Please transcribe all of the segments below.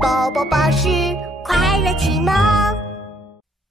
宝宝巴士快乐启蒙，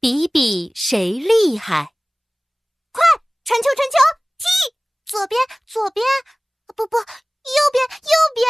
比比谁厉害？快传球传球踢！左边左边，不不，右边右边，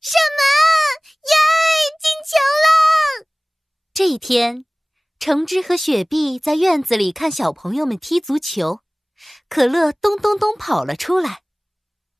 射门！耶，进球了！这一天，橙汁和雪碧在院子里看小朋友们踢足球，可乐咚咚咚跑了出来。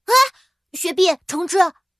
哎，雪碧、橙汁，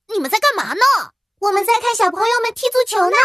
你们在干嘛呢？我们在看小朋友们踢足球呢。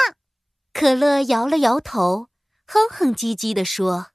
可乐摇了摇头，哼哼唧唧地说：“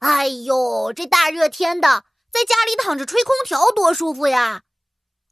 哎呦，这大热天的，在家里躺着吹空调多舒服呀！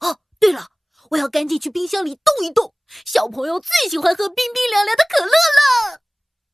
哦，对了，我要赶紧去冰箱里冻一冻。小朋友最喜欢喝冰冰凉凉的可乐了。”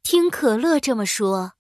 听可乐这么说，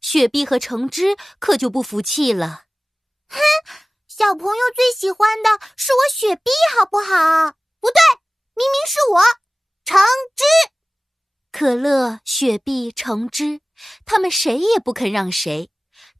雪碧和橙汁可就不服气了。哼，小朋友最喜欢的是我雪碧，好不好？不对，明明是我。橙汁、可乐、雪碧、橙汁，他们谁也不肯让谁，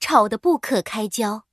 吵得不可开交，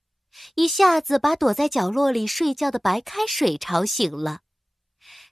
一下子把躲在角落里睡觉的白开水吵醒了。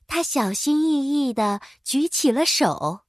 他小心翼翼地举起了手：“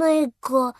那个，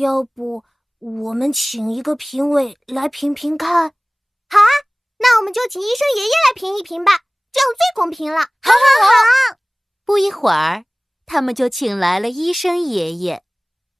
要不我们请一个评委来评评看？好啊，那我们就请医生爷爷来评一评吧，这样最公平了。”好好好。不一会儿，他们就请来了医生爷爷。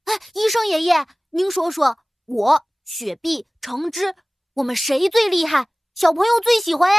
哎，医生爷爷，您说说，我雪碧、橙汁，我们谁最厉害？小朋友最喜欢呀？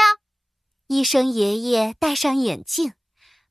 医生爷爷戴上眼镜，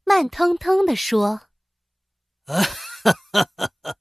慢腾腾地说：“啊，哈哈哈哈！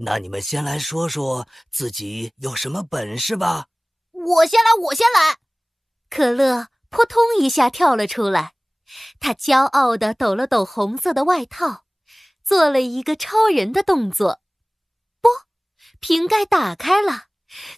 那你们先来说说自己有什么本事吧。”我先来，我先来。可乐扑通一下跳了出来。他骄傲地抖了抖红色的外套，做了一个超人的动作。不，瓶盖打开了，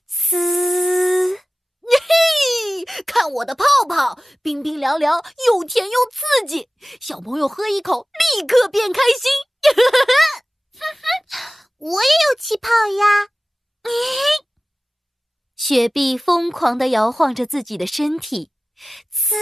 呲！耶嘿！看我的泡泡，冰冰凉凉，又甜又刺激，小朋友喝一口立刻变开心。哼哼，我也有气泡呀！嘿，雪碧疯狂地摇晃着自己的身体，呲！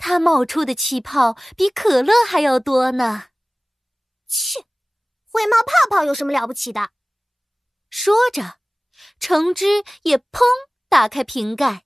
它冒出的气泡比可乐还要多呢。切，会冒泡泡有什么了不起的？说着，橙汁也砰打开瓶盖，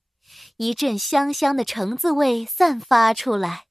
一阵香香的橙子味散发出来。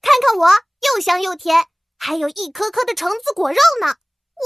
看看我，又香又甜，还有一颗颗的橙子果肉呢。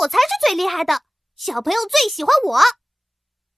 我才是最厉害的，小朋友最喜欢我。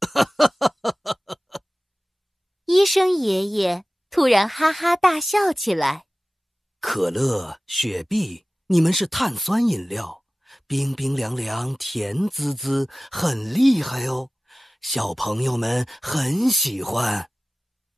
医生爷爷。突然哈哈大笑起来。可乐、雪碧，你们是碳酸饮料，冰冰凉凉，甜滋滋，很厉害哦，小朋友们很喜欢。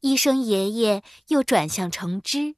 医生爷爷又转向橙汁，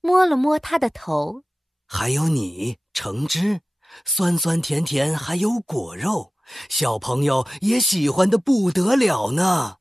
摸了摸他的头。还有你，橙汁，酸酸甜甜，还有果肉，小朋友也喜欢的不得了呢。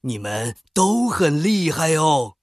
你们都很厉害哦。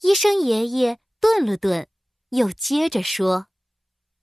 医生爷爷顿了顿，又接着说：“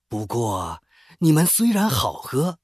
不过，你们虽然好喝，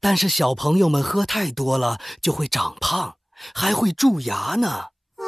但是小朋友们喝太多了就会长胖，还会蛀牙呢。”啊，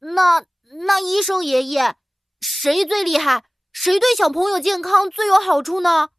那那医生爷爷，谁最厉害？谁对小朋友健康最有好处呢？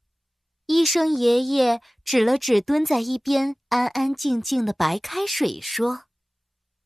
医生爷爷指了指蹲在一边安安静静的白开水，说：“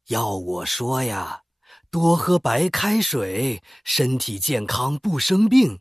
要我说呀。”多喝白开水，身体健康不生病。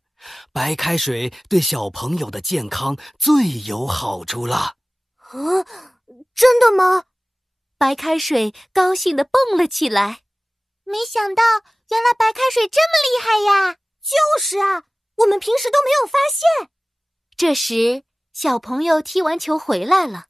白开水对小朋友的健康最有好处了。啊，真的吗？白开水高兴的蹦了起来。没想到，原来白开水这么厉害呀！就是啊，我们平时都没有发现。这时，小朋友踢完球回来了，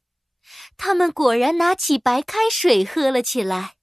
他们果然拿起白开水喝了起来。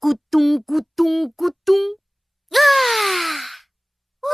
咕咚咕咚咕咚，啊！哦，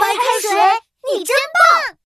白开水，你真棒！